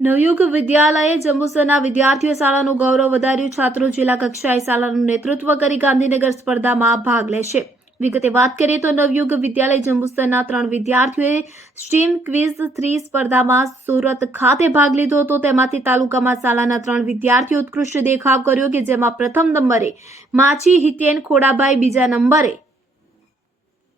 નવયુગ વિદ્યાલયે જંબુસરના વિદ્યાર્થીઓ શાળાનું ગૌરવ વધાર્યું. છાત્રો જિલ્લા કક્ષાએ શાળાનું નેતૃત્વ કરી ગાંધીનગર સ્પર્ધામાં ભાગ લેશે. વિગતે વાત કરીએ તો નવયુગ વિદ્યાલય જંબુસરના ત્રણ વિદ્યાર્થીઓએ સ્ટીમ ક્વિઝ થ્રી સ્પર્ધામાં સુરત ખાતે ભાગ લીધો હતો. તેમાંથી તાલુકામાં શાળાના ત્રણ વિદ્યાર્થીઓ ઉત્કૃષ્ટ દેખાવ કર્યો કે જેમાં પ્રથમ નંબરે માછી હિતેન ખોડાભાઈ, બીજા નંબરે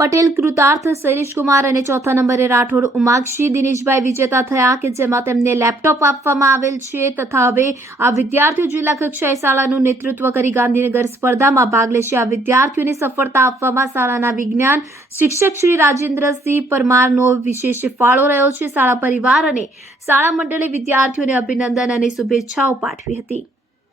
પટેલ, કૃતાર્થ શૈલેષકુમાર અને ચોથા નંબરે રાઠોડ, ઉમાક્ષી, દિનેશભાઈ વિજેતા થયા કે જેમાં તેમને લેપટોપ આપવામાં આવેલ છે તથા હવે આ વિદ્યાર્થીઓ જિલ્લા કક્ષાએ શાળાનું નેતૃત્વ કરી ગાંધીનગર સ્પર્ધામાં ભાગ લેશે. આ વિદ્યાર્થીઓને સફળતા આપવામાં શાળાના વિજ્ઞાન શિક્ષક શ્રી રાજેન્દ્રસિંહ પરમારનો વિશેષ ફાળો રહ્યો છે. શાળા પરિવાર અને શાળા મંડળે વિદ્યાર્થીઓને અભિનંદન અને શુભેચ્છાઓ પાઠવી હતી.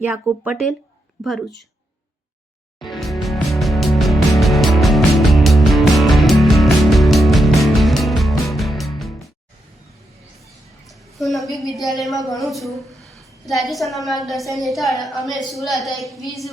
યાકુબ પટેલ, ભરૂચ. હું નવયુગ વિદ્યાલયમાં ભણું છું. રાજ્ય સરકારના માર્ગદર્શન હેઠળ અમે સુરત ક્વિઝ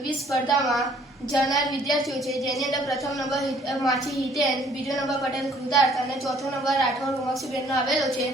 ક્વિઝ સ્પર્ધામાં જનાર વિદ્યાર્થીઓ છે, જેની અંદર પ્રથમ નંબર માછી હિતેન, બીજો નંબર પટેલ કૃતાર્થ અને ચોથો નંબર રાઠોડ ઉમક્ષબેનનો આવેલો છે,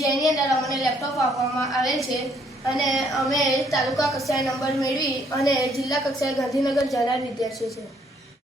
જેની અંદર અમને લેપટોપ આપવામાં આવેલ છે અને અમે તાલુકા કક્ષાએ નંબર મેળવી અને જિલ્લા કક્ષાએ ગાંધીનગર જનાર વિદ્યાર્થીઓ છે.